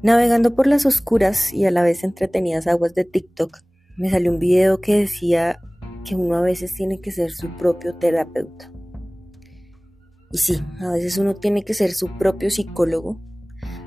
Navegando por las oscuras y a la vez entretenidas aguas de TikTok, me salió un video que decía que uno a veces tiene que ser su propio terapeuta. Y sí, a veces uno tiene que ser su propio psicólogo,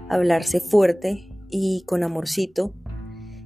hablarse fuerte y con amorcito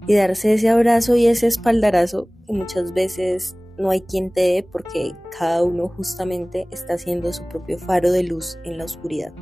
y darse ese abrazo y ese espaldarazo que muchas veces no hay quien te dé porque cada uno justamente está haciendo su propio faro de luz en la oscuridad.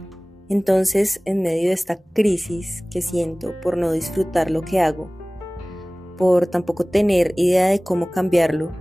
Entonces, en medio de esta crisis que siento por no disfrutar lo que hago, por tampoco tener idea de cómo cambiarlo,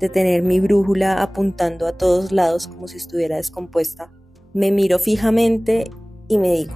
de tener mi brújula apuntando a todos lados como si estuviera descompuesta, me miro fijamente y me digo,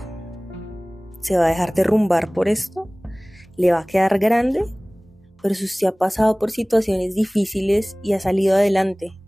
¿se va a dejar derrumbar por esto? ¿Le va a quedar grande? Pero si usted ha pasado por situaciones difíciles y ha salido adelante,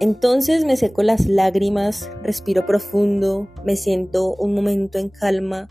entonces me seco las lágrimas, respiro profundo, me siento un momento en calma,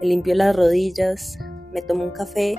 me limpio las rodillas, me tomo un café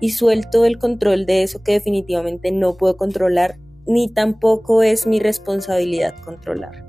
y suelto el control de eso que definitivamente no puedo controlar ni tampoco es mi responsabilidad controlar.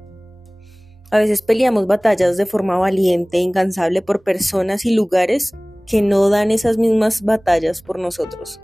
A veces peleamos batallas de forma valiente e incansable por personas y lugares que no dan esas mismas batallas por nosotros.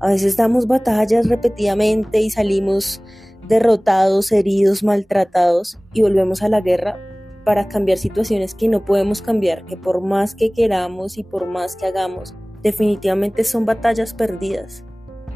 A veces damos batallas repetidamente y salimos derrotados, heridos, maltratados y volvemos a la guerra para cambiar situaciones que no podemos cambiar, que por más que queramos y por más que hagamos, definitivamente son batallas perdidas.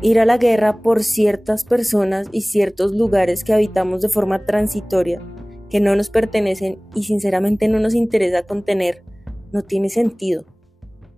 Ir a la guerra por ciertas personas y ciertos lugares que habitamos de forma transitoria, que no nos pertenecen y sinceramente no nos interesa contener, no tiene sentido.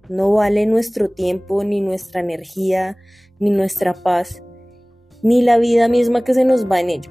No vale nuestro tiempo, ni nuestra energía, ni nuestra paz, ni la vida misma que se nos va en ello.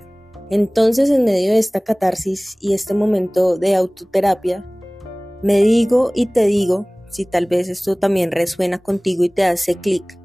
Entonces, en medio de esta catarsis y este momento de autoterapia, me digo y te digo, si tal vez esto también resuena contigo y te hace clic,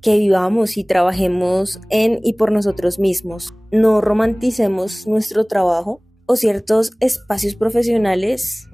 que vivamos y trabajemos en y por nosotros mismos. No romanticemos nuestro trabajo o ciertos espacios profesionales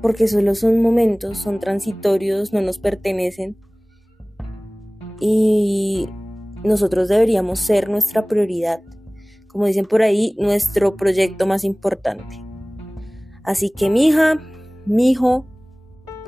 porque solo son momentos, son transitorios, no nos pertenecen. Y nosotros deberíamos ser nuestra prioridad, como dicen por ahí, nuestro proyecto más importante. Así que mi hija, mi hijo,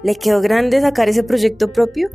¿le quedó grande sacar ese proyecto propio?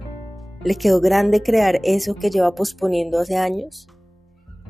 ¿Le quedó grande crear eso que lleva posponiendo hace años?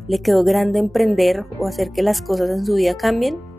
¿Le quedó grande emprender o hacer que las cosas en su vida cambien?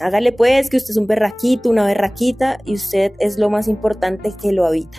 Hágale pues que usted es un berraquito, una berraquita y usted es lo más importante que lo habita.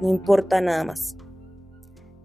No importa nada más.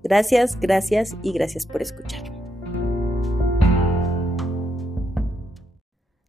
Gracias, gracias y gracias por escuchar.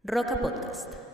Roca Podcast.